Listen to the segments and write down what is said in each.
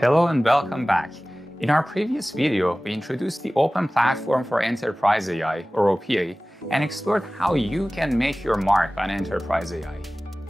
Hello and welcome back. In our previous video, we introduced the Open Platform for Enterprise AI, or OPEA, and explored how you can make your mark on enterprise AI.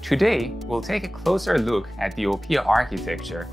Today, we'll take a closer look at the OPEA architecture,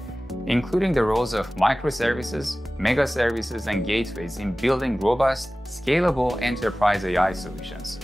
including the roles of microservices, megaservices, and gateways in building robust, scalable enterprise AI solutions.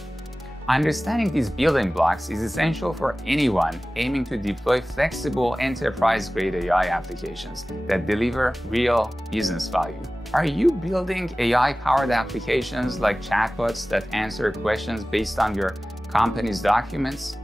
Understanding these building blocks is essential for anyone aiming to deploy flexible enterprise-grade AI applications that deliver real business value. Are you building AI-powered applications like chatbots that answer questions based on your company's documents?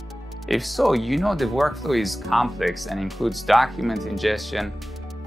If so, you know the workflow is complex and includes document ingestion,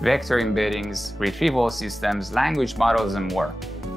vector embeddings, retrieval systems, language models, and more.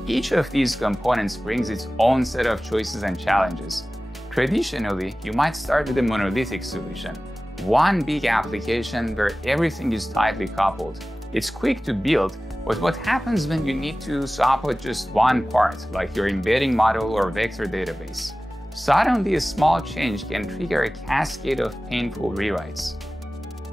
Each of these components brings its own set of choices and challenges. Traditionally, you might start with a monolithic solution, one big application where everything is tightly coupled. It's quick to build, but what happens when you need to swap out just one part, like your embedding model or vector database? Suddenly, a small change can trigger a cascade of painful rewrites.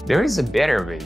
There is a better way.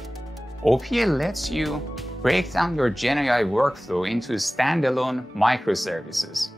OPEA lets you break down your GenAI workflow into standalone microservices.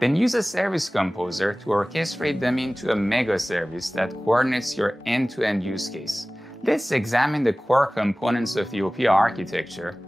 Then use a service composer to orchestrate them into a mega service that coordinates your end-to-end use case. Let's examine the core components of the OPEA architecture,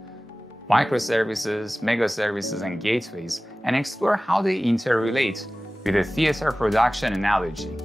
microservices, megaservices, and gateways, and explore how they interrelate with a theater production analogy.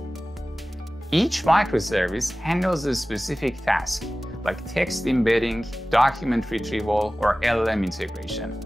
Each microservice handles a specific task, like text embedding, document retrieval, or LLM integration.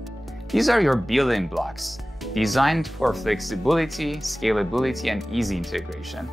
These are your building blocks, designed for flexibility, scalability, and easy integration.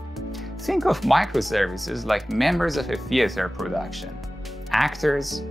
Think of microservices like members of a theater production. Actors,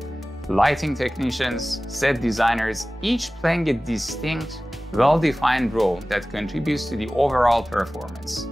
lighting technicians, set designers, each playing a distinct, well-defined role that contributes to the overall performance.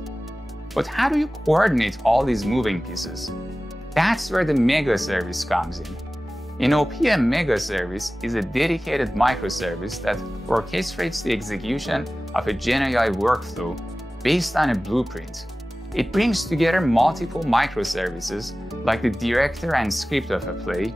But how do you coordinate all these moving pieces? That's where the mega service comes in. An OPEA mega service is a dedicated microservice that orchestrates the execution of a GenAI workflow based on a blueprint. It brings together multiple microservices, like the director and script of a play,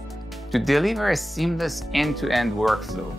to deliver a seamless end-to-end workflow.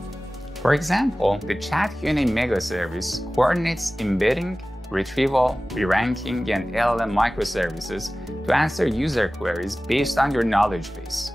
For example, the Chat Q&A mega service coordinates embedding, retrieval, re-ranking, and LLM microservices to answer user queries based on your knowledge base.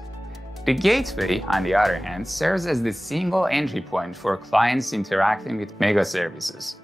The gateway, on the other hand, serves as the single entry point for clients interacting with megaservices.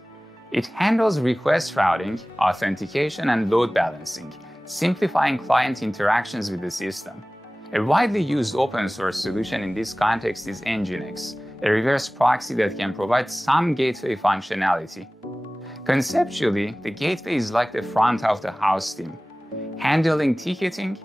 It handles request routing, authentication, and load balancing, simplifying client interactions with the system. A widely used open source solution in this context is Nginx, a reverse proxy that can provide some gateway functionality. Conceptually, the gateway is like the front of the house team, handling ticketing,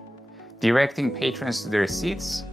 directing patrons to their seats,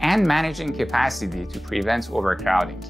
and managing capacity to prevent overcrowding.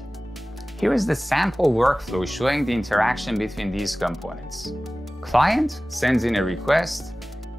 Here is the sample workflow showing the interaction between these components. Client sends in a request,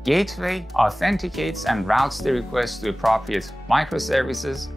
Gateway authenticates and routes the request to appropriate microservices,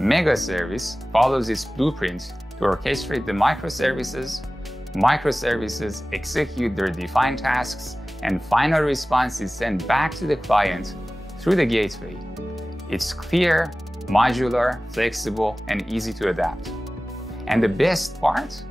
Megaservice follows its blueprint to orchestrate the microservices, microservices execute their defined tasks, and final response is sent back to the client through the gateway. It's clear, modular, flexible, and easy to adapt. And the best part?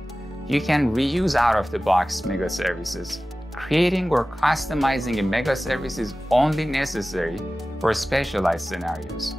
You can reuse out-of-the-box megaservices. Creating or customizing a megaservice is only necessary for specialized scenarios.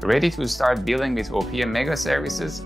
Ready to start building with OPEA megaservices?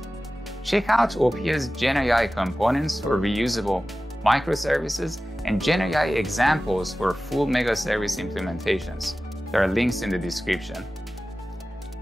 Check out OPEA's GenAI components for reusable microservices and GenAI examples for full megaservice implementations. There are links in the description.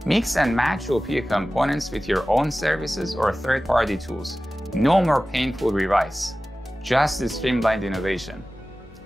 Mix and match OPEA components with your own services or third-party tools. No more painful rewrites, just streamlined innovation.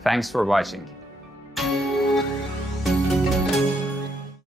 Thanks for watching.